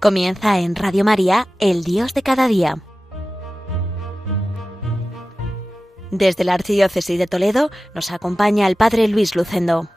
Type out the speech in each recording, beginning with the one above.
Comienza en Radio María, El Dios de cada día. Desde la Archidiócesis de Toledo nos acompaña el Padre Luis Lucendo.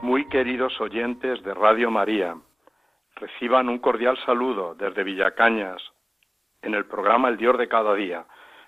Muy queridos oyentes de Radio María, Reciban un cordial saludo desde Villacañas en el programa El Dios de cada día.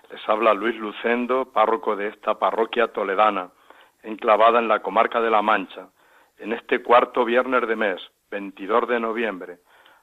Les habla Luis Lucendo, párroco de esta parroquia toledana, enclavada en la comarca de La Mancha, en este cuarto viernes de mes, 22 de noviembre.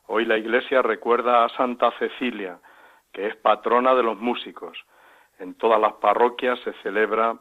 Hoy la Iglesia recuerda a Santa Cecilia, que es patrona de los músicos. En todas las parroquias se celebra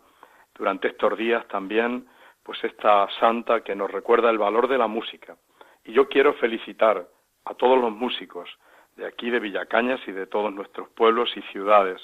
durante estos días también pues esta santa que nos recuerda el valor de la música. Y yo quiero felicitar a todos los músicos de aquí de Villacañas y de todos nuestros pueblos y ciudades.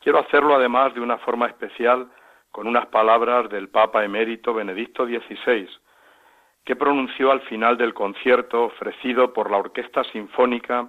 Quiero hacerlo además de una forma especial con unas palabras del Papa emérito Benedicto XVI, que pronunció al final del concierto ofrecido por la Orquesta Sinfónica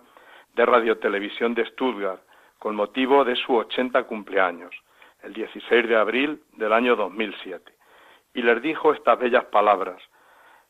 de Radiotelevisión de Stuttgart con motivo de su 80 cumpleaños, el 16 de abril del año 2007. Y les dijo estas bellas palabras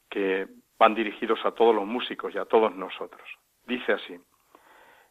que van dirigidos a todos los músicos y a todos nosotros. Dice así,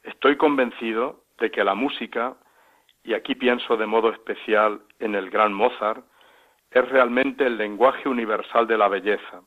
estoy convencido de que la música, y aquí pienso de modo especial en el gran Mozart, es realmente el lenguaje universal de la belleza,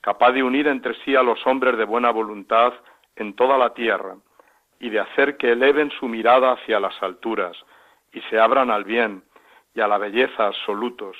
capaz de unir entre sí a los hombres de buena voluntad en toda la tierra y de hacer que eleven su mirada hacia las alturas y se abran al bien y a la belleza absolutos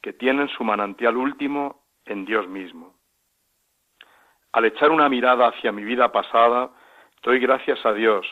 que tienen su manantial último en Dios mismo. Al echar una mirada hacia mi vida pasada, doy gracias a Dios,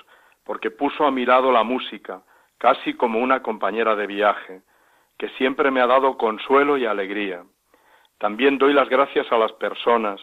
porque puso a mi lado la música, casi como una compañera de viaje, que siempre me ha dado consuelo y alegría. También doy las gracias a las personas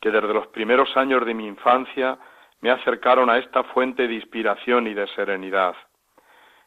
que desde los primeros años de mi infancia me acercaron a esta fuente de inspiración y de serenidad.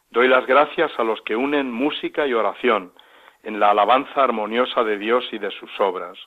Doy las gracias a los que unen música y oración en la alabanza armoniosa de Dios y de sus obras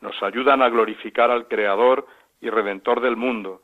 nos ayudan a glorificar al Creador y Redentor del mundo,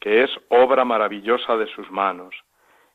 que es obra maravillosa de sus manos.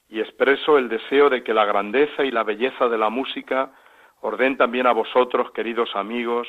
Y expreso el deseo de que la grandeza y la belleza de la música orden también a vosotros, queridos amigos,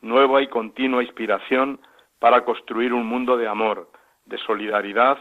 nueva y continua inspiración para construir un mundo de amor, de solidaridad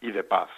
y de paz.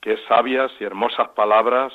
Qué sabias y hermosas palabras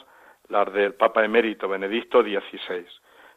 las del Papa emérito Benedicto XVI.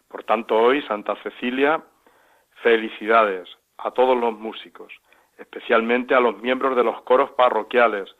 Por tanto, hoy Santa Cecilia Felicidades a todos los músicos, especialmente a los miembros de los coros parroquiales,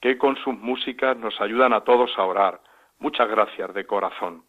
que con sus músicas nos ayudan a todos a orar. Muchas gracias de corazón.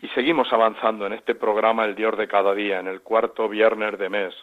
Y seguimos avanzando en este programa El Dios de cada día, en el cuarto viernes de mes,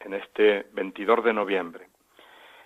en este 22 de noviembre.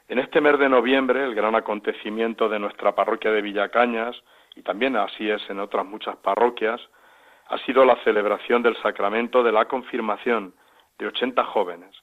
En este mes de noviembre, el gran acontecimiento de nuestra parroquia de Villacañas, y también así es en otras muchas parroquias, ha sido la celebración del sacramento de la confirmación de 80 jóvenes.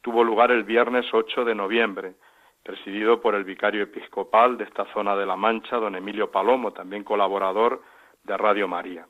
Tuvo lugar el viernes 8 de noviembre, presidido por el vicario episcopal de esta zona de La Mancha, don Emilio Palomo, también colaborador de Radio María.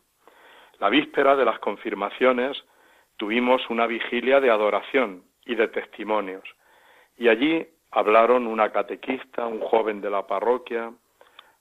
La víspera de las confirmaciones tuvimos una vigilia de adoración y de testimonios, y allí hablaron una catequista, un joven de la parroquia,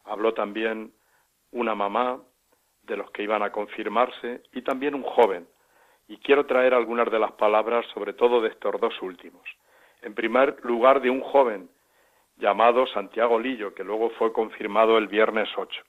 habló también una mamá, de los que iban a confirmarse y también un joven. Y quiero traer algunas de las palabras, sobre todo de estos dos últimos. En primer lugar, de un joven llamado Santiago Lillo, que luego fue confirmado el viernes 8.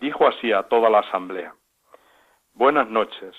Dijo así a toda la asamblea, Buenas noches,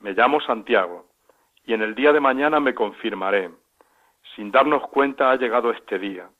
me llamo Santiago, y en el día de mañana me confirmaré. Sin darnos cuenta ha llegado este día.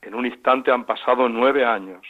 En un instante han pasado nueve años,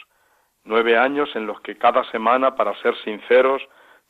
Nueve años en los que cada semana, para ser sinceros,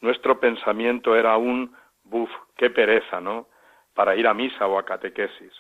nuestro pensamiento era un, buf, qué pereza, ¿no? Para ir a misa o a catequesis.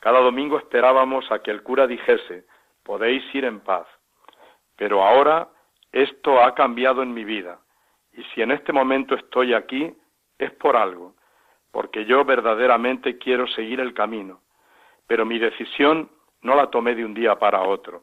Cada domingo esperábamos a que el cura dijese, podéis ir en paz. Pero ahora esto ha cambiado en mi vida. Y si en este momento estoy aquí, es por algo, porque yo verdaderamente quiero seguir el camino. Pero mi decisión no la tomé de un día para otro.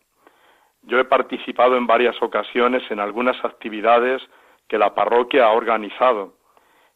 Yo he participado en varias ocasiones en algunas actividades que la parroquia ha organizado,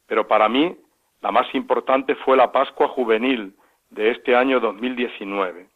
pero para mí la más importante fue la Pascua Juvenil de este año 2019.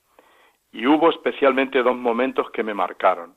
Y hubo especialmente dos momentos que me marcaron.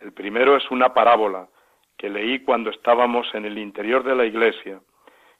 El primero es una parábola que leí cuando estábamos en el interior de la iglesia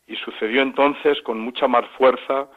y sucedió entonces con mucha más fuerza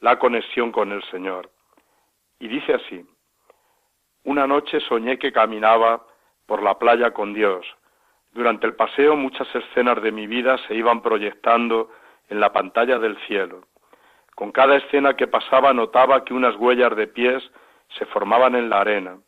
la conexión con el Señor. Y dice así, una noche soñé que caminaba por la playa con Dios. Durante el paseo muchas escenas de mi vida se iban proyectando en la pantalla del cielo. Con cada escena que pasaba notaba que unas huellas de pies se formaban en la arena.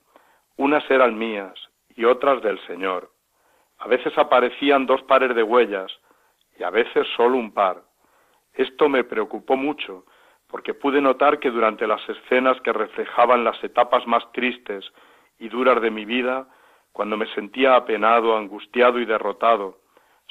Unas eran mías y otras del Señor. A veces aparecían dos pares de huellas y a veces solo un par. Esto me preocupó mucho, porque pude notar que durante las escenas que reflejaban las etapas más tristes y duras de mi vida, cuando me sentía apenado, angustiado y derrotado,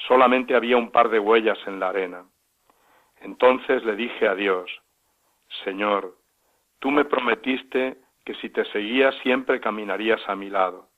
solamente había un par de huellas en la arena. Entonces le dije a Dios, Señor, tú me prometiste que si te seguía siempre caminarías a mi lado.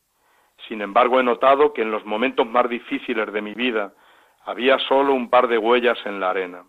Sin embargo, he notado que en los momentos más difíciles de mi vida había solo un par de huellas en la arena.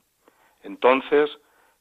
Entonces,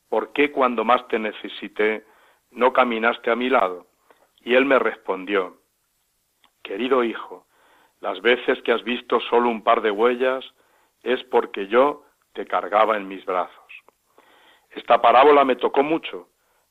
¿por qué cuando más te necesité no caminaste a mi lado? Y él me respondió, Querido hijo, las veces que has visto solo un par de huellas es porque yo te cargaba en mis brazos. Esta parábola me tocó mucho,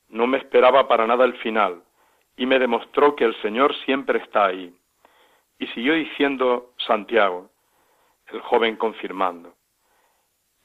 no me esperaba para nada el final, y me demostró que el Señor siempre está ahí. Y siguió diciendo Santiago, el joven confirmando.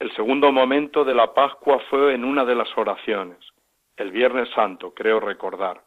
El segundo momento de la Pascua fue en una de las oraciones, el Viernes Santo, creo recordar,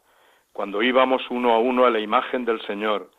cuando íbamos uno a uno a la imagen del Señor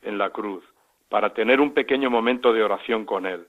en la cruz, para tener un pequeño momento de oración con Él.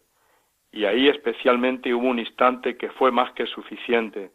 Y ahí especialmente hubo un instante que fue más que suficiente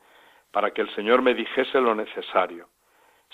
para que el Señor me dijese lo necesario.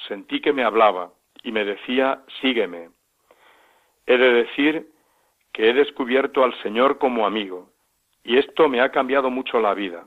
Sentí que me hablaba y me decía, sígueme. He de decir que he descubierto al Señor como amigo, y esto me ha cambiado mucho la vida.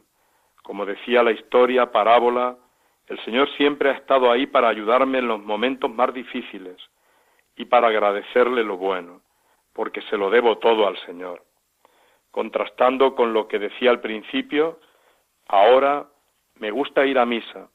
Como decía la historia, parábola, el Señor siempre ha estado ahí para ayudarme en los momentos más difíciles y para agradecerle lo bueno, porque se lo debo todo al Señor. Contrastando con lo que decía al principio, ahora me gusta ir a misa.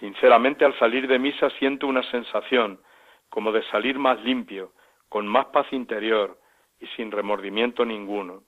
Sinceramente al salir de misa siento una sensación como de salir más limpio, con más paz interior y sin remordimiento ninguno.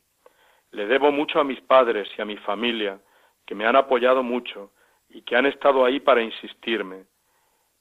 Le debo mucho a mis padres y a mi familia, que me han apoyado mucho y que han estado ahí para insistirme,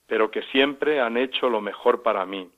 pero que siempre han hecho lo mejor para mí.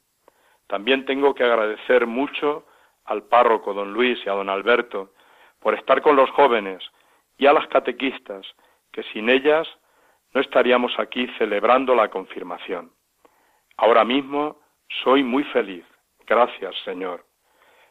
También tengo que agradecer mucho al párroco don Luis y a don Alberto por estar con los jóvenes y a las catequistas, que sin ellas no estaríamos aquí celebrando la confirmación. Ahora mismo soy muy feliz. Gracias, Señor.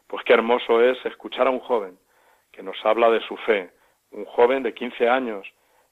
Pues qué hermoso es escuchar a un joven que nos habla de su fe, un joven de 15 años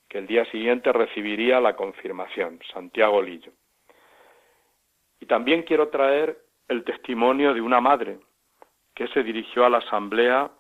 que el día siguiente recibiría la confirmación, Santiago Lillo. Y también quiero traer el testimonio de una madre que se dirigió a la asamblea,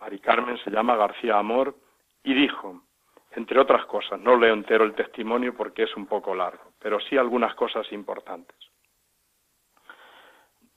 Mari Carmen se llama García Amor, y dijo, entre otras cosas, no leo entero el testimonio porque es un poco largo, pero sí algunas cosas importantes.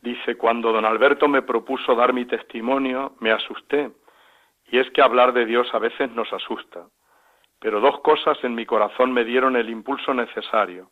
Dice, cuando don Alberto me propuso dar mi testimonio, me asusté, y es que hablar de Dios a veces nos asusta. Pero dos cosas en mi corazón me dieron el impulso necesario.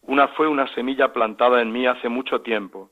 Una fue una semilla plantada en mí hace mucho tiempo,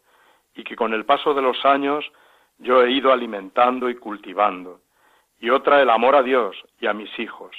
y que con el paso de los años yo he ido alimentando y cultivando. Y otra el amor a Dios y a mis hijos.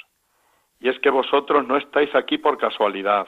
Y es que vosotros no estáis aquí por casualidad,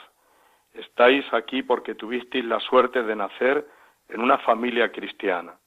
estáis aquí porque tuvisteis la suerte de nacer en una familia cristiana.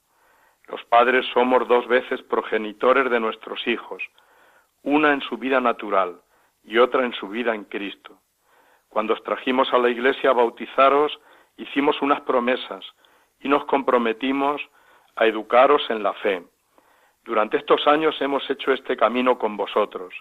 Los padres somos dos veces progenitores de nuestros hijos, una en su vida natural y otra en su vida en Cristo. Cuando os trajimos a la iglesia a bautizaros, hicimos unas promesas y nos comprometimos a educaros en la fe. Durante estos años hemos hecho este camino con vosotros,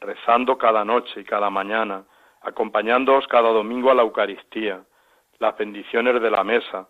rezando cada noche y cada mañana, acompañándoos cada domingo a la Eucaristía, las bendiciones de la mesa,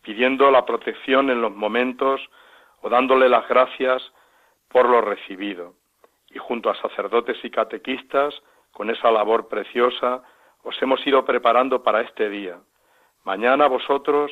pidiendo la protección en los momentos o dándole las gracias por lo recibido. Y junto a sacerdotes y catequistas, con esa labor preciosa, os hemos ido preparando para este día. Mañana vosotros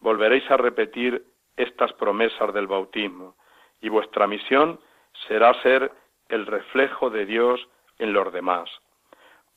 volveréis a repetir estas promesas del bautismo, y vuestra misión será ser el reflejo de Dios en los demás.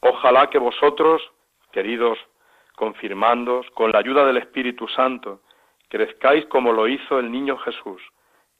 Ojalá que vosotros, queridos confirmándoos con la ayuda del Espíritu Santo, crezcáis como lo hizo el niño Jesús,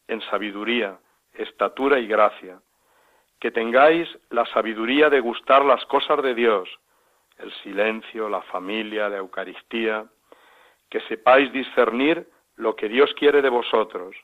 en sabiduría, estatura y gracia, que tengáis la sabiduría de gustar las cosas de Dios, el silencio, la familia, la Eucaristía, que sepáis discernir lo que Dios quiere de vosotros,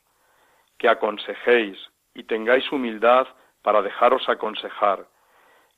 que aconsejéis y tengáis humildad para dejaros aconsejar,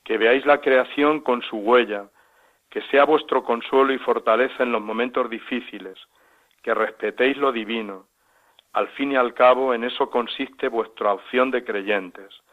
que veáis la creación con su huella, que sea vuestro consuelo y fortaleza en los momentos difíciles, que respetéis lo divino. Al fin y al cabo, en eso consiste vuestra opción de creyentes,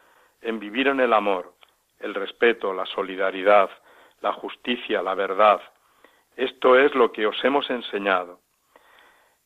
en vivir en el amor, el respeto, la solidaridad, la justicia, la verdad. Esto es lo que os hemos enseñado.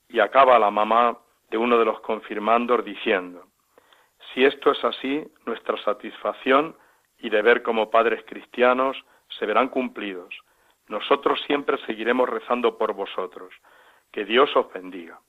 Y acaba la mamá de uno de los confirmandos diciendo, si esto es así, nuestra satisfacción y deber como padres cristianos se verán cumplidos. Nosotros siempre seguiremos rezando por vosotros. Que Dios os bendiga.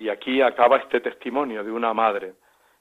Y aquí acaba este testimonio de una madre.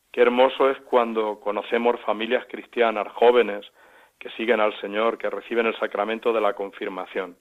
Qué hermoso es cuando conocemos familias cristianas, jóvenes, que siguen al Señor, que reciben el sacramento de la confirmación.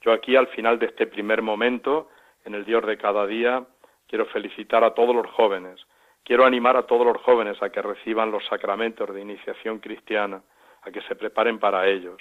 Yo aquí al final de este primer momento, en el Dios de cada día, quiero felicitar a todos los jóvenes, quiero animar a todos los jóvenes a que reciban los sacramentos de iniciación cristiana, a que se preparen para ellos.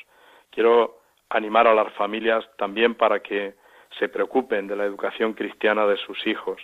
Quiero animar a las familias también para que se preocupen de la educación cristiana de sus hijos.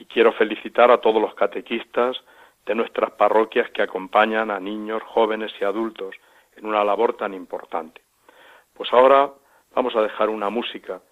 Y quiero felicitar a todos los catequistas de nuestras parroquias que acompañan a niños, jóvenes y adultos en una labor tan importante. Pues ahora vamos a dejar una música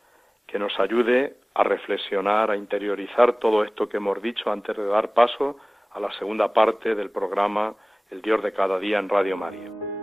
que nos ayude a reflexionar, a interiorizar todo esto que hemos dicho antes de dar paso a la segunda parte del programa El Dios de cada día en Radio María.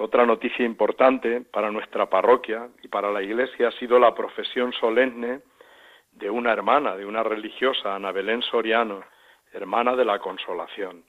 Otra noticia importante para nuestra parroquia y para la Iglesia ha sido la profesión solemne de una hermana, de una religiosa, Ana Belén Soriano, hermana de la Consolación.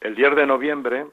El 10 de noviembre,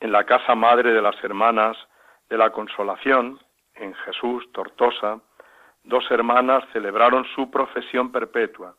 en la casa madre de las hermanas de la Consolación, en Jesús, Tortosa, dos hermanas celebraron su profesión perpetua.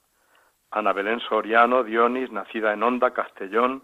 Ana Belén Soriano Dionis, nacida en Honda, Castellón,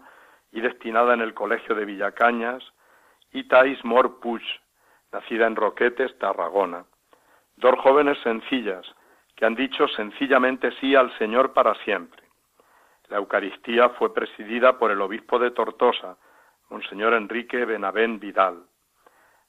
y destinada en el Colegio de Villacañas, y Thais Mor Puig, nacida en Roquetes, Tarragona. Dos jóvenes sencillas que han dicho sencillamente sí al Señor para siempre. La Eucaristía fue presidida por el obispo de Tortosa, Monseñor Enrique Benavén Vidal.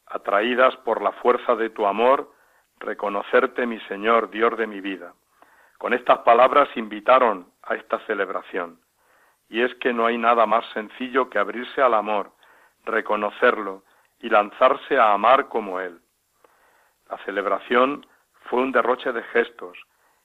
Atraídas por la fuerza de tu amor, reconocerte, mi Señor, Dios de mi vida. Con estas palabras invitaron a esta celebración. Y es que no hay nada más sencillo que abrirse al amor, reconocerlo y lanzarse a amar como Él. La celebración fue un derroche de gestos,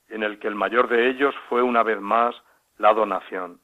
en el que el mayor de ellos fue una vez más la donación,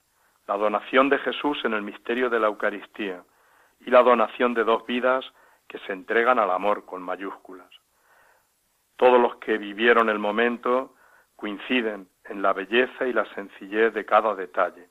la donación de Jesús en el misterio de la Eucaristía y la donación de dos vidas que se entregan al amor con mayúsculas. Todos los que vivieron el momento coinciden en la belleza y la sencillez de cada detalle.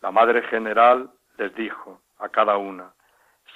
La Madre General les dijo a cada una,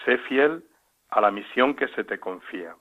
Sé fiel a la misión que se te confía.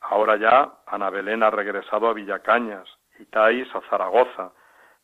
Ahora ya Ana Belén ha regresado a Villacañas y Tais a Zaragoza,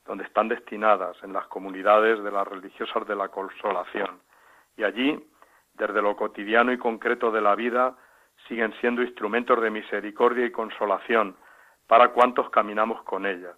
donde están destinadas en las comunidades de las religiosas de la consolación. Y allí, desde lo cotidiano y concreto de la vida, siguen siendo instrumentos de misericordia y consolación para cuantos caminamos con ellas.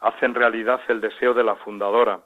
Hacen realidad el deseo de la fundadora,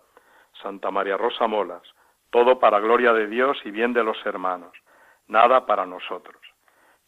Santa María Rosa Molas, todo para gloria de Dios y bien de los hermanos, nada para nosotros.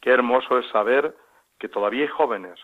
Qué hermoso es saber que todavía hay jóvenes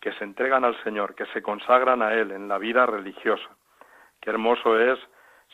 que se entregan al Señor, que se consagran a Él en la vida religiosa. Qué hermoso es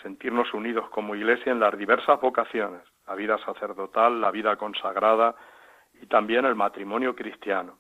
sentirnos unidos como iglesia en las diversas vocaciones, la vida sacerdotal, la vida consagrada y también el matrimonio cristiano.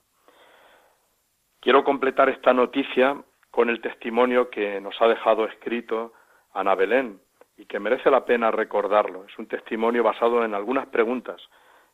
Quiero completar esta noticia con el testimonio que nos ha dejado escrito Ana Belén y que merece la pena recordarlo. Es un testimonio basado en algunas preguntas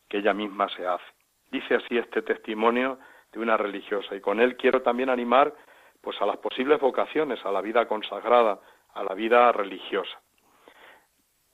que ella misma se hace. Dice así este testimonio de una religiosa y con él quiero también animar pues a las posibles vocaciones, a la vida consagrada, a la vida religiosa.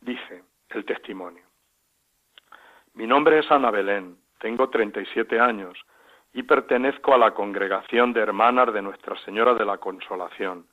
Dice el testimonio. Mi nombre es Ana Belén, tengo 37 años y pertenezco a la congregación de hermanas de Nuestra Señora de la Consolación.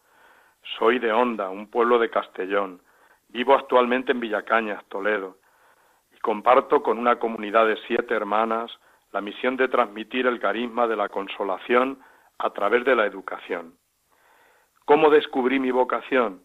Soy de Honda, un pueblo de Castellón. Vivo actualmente en Villacañas, Toledo, y comparto con una comunidad de siete hermanas la misión de transmitir el carisma de la consolación a través de la educación. ¿Cómo descubrí mi vocación?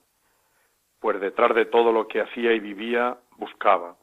Pues detrás de todo lo que hacía y vivía, buscaba.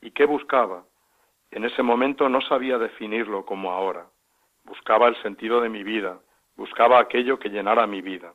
¿Y qué buscaba? En ese momento no sabía definirlo como ahora buscaba el sentido de mi vida, buscaba aquello que llenara mi vida.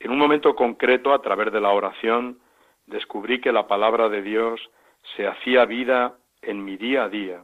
En un momento concreto, a través de la oración, descubrí que la palabra de Dios se hacía vida en mi día a día,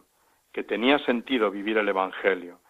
que tenía sentido vivir el Evangelio,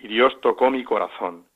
y Dios tocó mi corazón.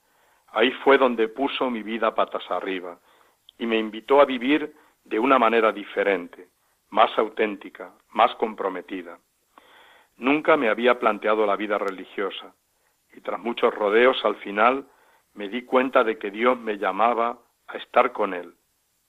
Ahí fue donde puso mi vida patas arriba, y me invitó a vivir de una manera diferente, más auténtica, más comprometida. Nunca me había planteado la vida religiosa, y tras muchos rodeos al final me di cuenta de que Dios me llamaba a estar con Él.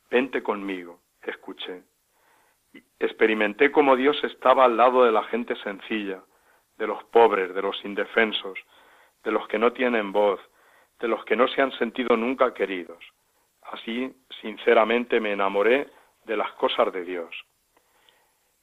Vente conmigo, escuché. Experimenté cómo Dios estaba al lado de la gente sencilla, de los pobres, de los indefensos, de los que no tienen voz, de los que no se han sentido nunca queridos. Así, sinceramente, me enamoré de las cosas de Dios.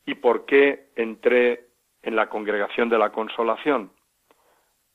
¿Y por qué entré en la congregación de la consolación?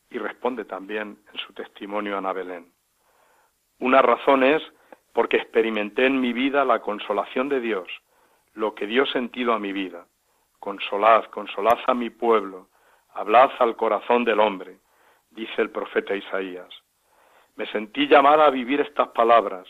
y responde también en su testimonio Ana Belén. Una razón es porque experimenté en mi vida la consolación de Dios, lo que dio sentido a mi vida. Consolad, consolad a mi pueblo, hablad al corazón del hombre, dice el profeta Isaías. Me sentí llamada a vivir estas palabras,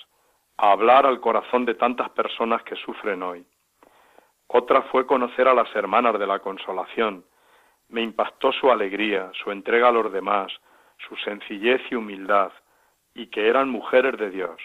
a hablar al corazón de tantas personas que sufren hoy. Otra fue conocer a las hermanas de la consolación, me impactó su alegría, su entrega a los demás, su sencillez y humildad, y que eran mujeres de Dios.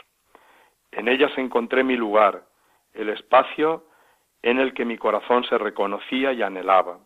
En ellas encontré mi lugar, el espacio en el que mi corazón se reconocía y anhelaba.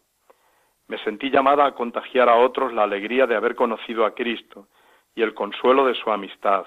Me sentí llamada a contagiar a otros la alegría de haber conocido a Cristo y el consuelo de su amistad,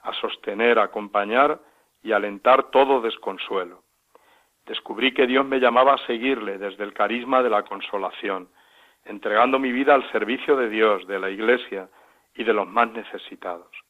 a sostener, acompañar y alentar todo desconsuelo. Descubrí que Dios me llamaba a seguirle desde el carisma de la consolación, entregando mi vida al servicio de Dios, de la Iglesia y de los más necesitados.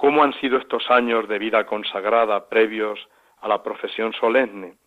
¿Cómo han sido estos años de vida consagrada previos a la profesión solemne?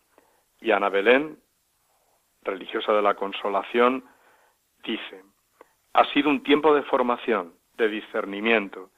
Y Ana Belén, religiosa de la consolación, dice, ha sido un tiempo de formación, de discernimiento,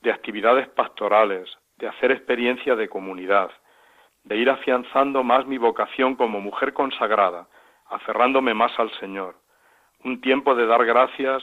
de actividades pastorales, de hacer experiencia de comunidad, de ir afianzando más mi vocación como mujer consagrada, aferrándome más al Señor, un tiempo de dar gracias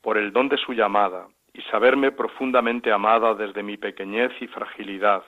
por el don de su llamada y saberme profundamente amada desde mi pequeñez y fragilidad,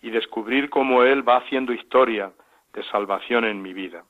y descubrir cómo Él va haciendo historia de salvación en mi vida.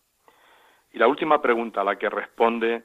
Y la última pregunta a la que responde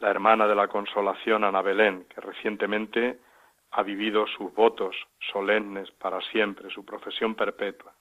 la hermana de la consolación, Ana Belén, que recientemente ha vivido sus votos solemnes para siempre, su profesión perpetua,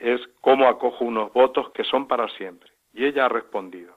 es cómo acojo unos votos que son para siempre. Y ella ha respondido,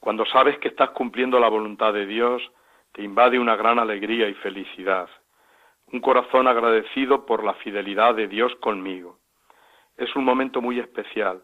cuando sabes que estás cumpliendo la voluntad de Dios, invade una gran alegría y felicidad, un corazón agradecido por la fidelidad de Dios conmigo. Es un momento muy especial,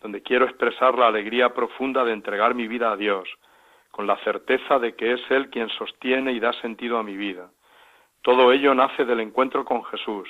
donde quiero expresar la alegría profunda de entregar mi vida a Dios, con la certeza de que es Él quien sostiene y da sentido a mi vida. Todo ello nace del encuentro con Jesús,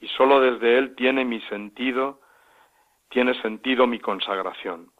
y sólo desde Él tiene mi sentido tiene sentido mi consagración.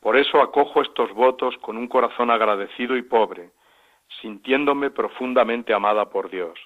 Por eso acojo estos votos con un corazón agradecido y pobre, sintiéndome profundamente amada por Dios.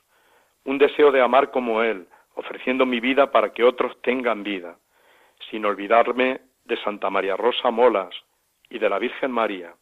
Un deseo de amar como Él, ofreciendo mi vida para que otros tengan vida, sin olvidarme de Santa María Rosa Molas y de la Virgen María,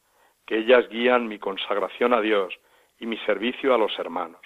que ellas guían mi consagración a Dios y mi servicio a los hermanos.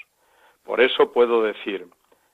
Por eso puedo decir,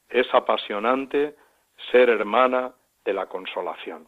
es apasionante ser hermana de la consolación.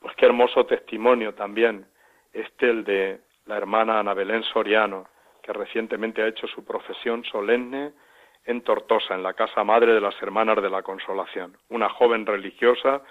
Pues qué hermoso testimonio también este el de la hermana Ana Belén Soriano, que recientemente ha hecho su profesión solemne en Tortosa, en la casa madre de las Hermanas de la Consolación, una joven religiosa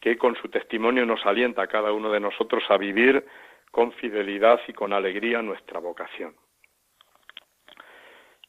que con su testimonio nos alienta a cada uno de nosotros a vivir con fidelidad y con alegría nuestra vocación.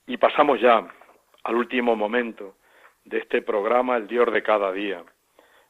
Y pasamos ya al último momento de este programa, el Dios de cada día.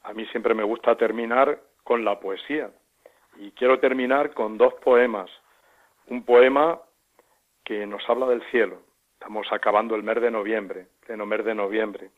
A mí siempre me gusta terminar con la poesía y quiero terminar con dos poemas. Un poema que nos habla del cielo. Estamos acabando el mes de noviembre, pleno mes de noviembre.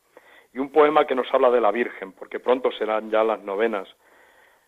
Y un poema que nos habla de la Virgen, porque pronto serán ya las novenas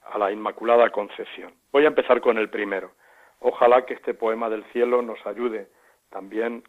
a la Inmaculada Concepción. Voy a empezar con el primero. Ojalá que este poema del cielo nos ayude también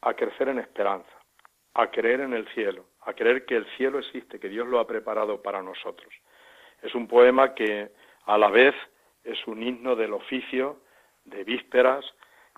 a crecer en esperanza, a creer en el cielo, a creer que el cielo existe, que Dios lo ha preparado para nosotros. Es un poema que a la vez es un himno del oficio de vísperas,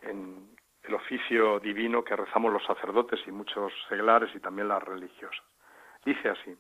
en el oficio divino que rezamos los sacerdotes y muchos seglares y también las religiosas. Dice así,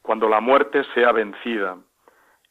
cuando la muerte sea vencida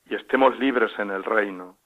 y estemos libres en el reino,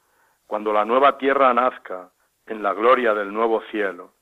cuando la nueva tierra nazca en la gloria del nuevo cielo,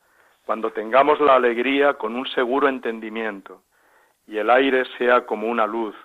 cuando tengamos la alegría con un seguro entendimiento y el aire sea como una luz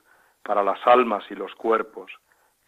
para las almas y los cuerpos,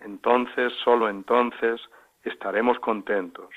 entonces, solo entonces, estaremos contentos.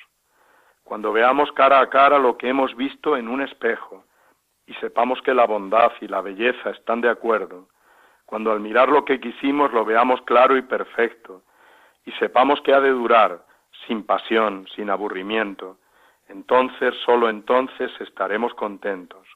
Cuando veamos cara a cara lo que hemos visto en un espejo y sepamos que la bondad y la belleza están de acuerdo, cuando al mirar lo que quisimos lo veamos claro y perfecto, y sepamos que ha de durar, sin pasión, sin aburrimiento, entonces, solo entonces estaremos contentos.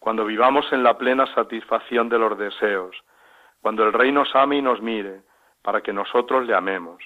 Cuando vivamos en la plena satisfacción de los deseos, cuando el Rey nos ame y nos mire, para que nosotros le amemos,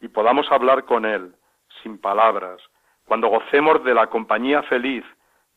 y podamos hablar con Él, sin palabras, cuando gocemos de la compañía feliz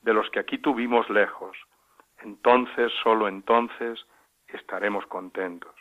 de los que aquí tuvimos lejos, entonces, solo entonces, estaremos contentos.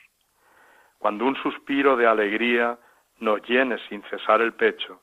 Cuando un suspiro de alegría nos llene sin cesar el pecho,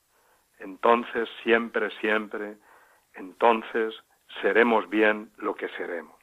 entonces, siempre, siempre, entonces seremos bien lo que seremos.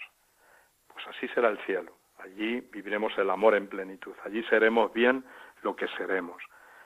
Pues así será el cielo. Allí viviremos el amor en plenitud. Allí seremos bien lo que seremos.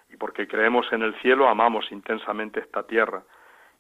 Y porque creemos en el cielo, amamos intensamente esta tierra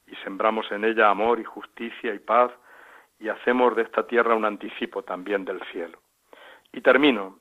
y sembramos en ella amor y justicia y paz y hacemos de esta tierra un anticipo también del cielo. Y termino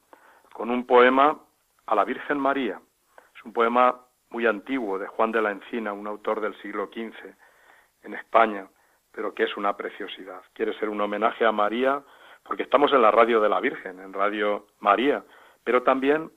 con un poema a la Virgen María. Es un poema muy antiguo de Juan de la Encina, un autor del siglo XV en España, pero que es una preciosidad. Quiere ser un homenaje a María porque estamos en la radio de la Virgen, en Radio María, pero también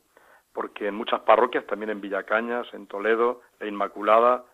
porque en muchas parroquias, también en Villacañas, en Toledo, la Inmaculada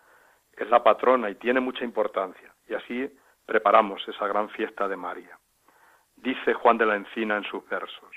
es la patrona y tiene mucha importancia. Y así preparamos esa gran fiesta de María. Dice Juan de la Encina en sus versos,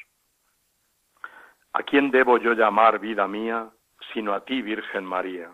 ¿A quién debo yo llamar vida mía, sino a ti, Virgen María?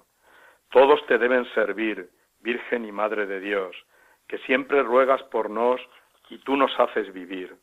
Todos te deben servir, Virgen y Madre de Dios, que siempre ruegas por nos y tú nos haces vivir.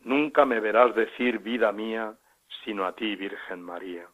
Nunca me verás decir vida mía, sino a ti, Virgen María.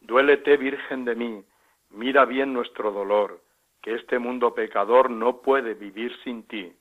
Duélete, Virgen de mí, mira bien nuestro dolor, que este mundo pecador no puede vivir sin ti.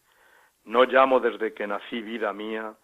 No llamo desde que nací vida mía,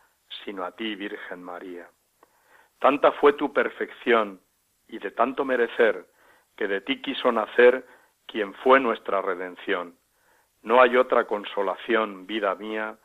sino a ti, Virgen María. Tanta fue tu perfección y de tanto merecer que de ti quiso nacer quien fue nuestra redención. No hay otra consolación, vida mía,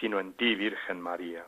sino en ti, Virgen María.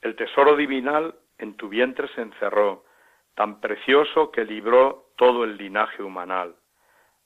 El tesoro divinal en tu vientre se encerró, tan precioso que libró todo el linaje humanal.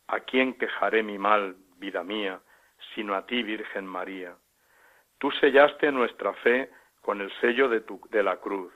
¿A quién quejaré mi mal, vida mía, sino a ti, Virgen María? Tú sellaste nuestra fe con el sello de, tu, de la cruz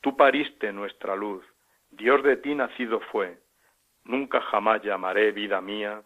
Tú pariste nuestra luz, Dios de ti nacido fue. Nunca jamás llamaré vida mía,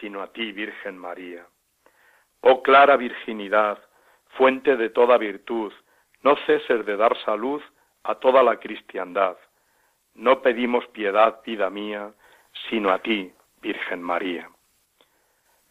sino a ti, Virgen María. Oh clara virginidad, fuente de toda virtud, no ceses de dar salud a toda la cristiandad. No pedimos piedad, vida mía, sino a ti, Virgen María.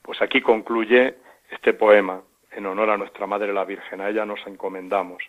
Pues aquí concluye este poema en honor a nuestra Madre la Virgen. A ella nos encomendamos.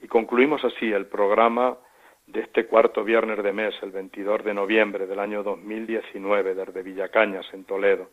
Y concluimos así el programa de este cuarto viernes de mes, el 22 de noviembre del año 2019, desde Villacañas, en Toledo.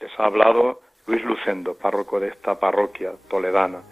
Les ha hablado Luis Lucendo, párroco de esta parroquia toledana.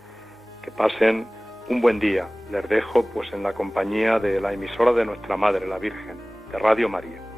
Que pasen un buen día. Les dejo pues en la compañía de la emisora de nuestra Madre, la Virgen, de Radio María.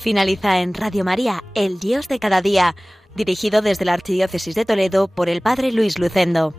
Finaliza en Radio María, El Dios de cada día, dirigido desde la Archidiócesis de Toledo por el Padre Luis Lucendo.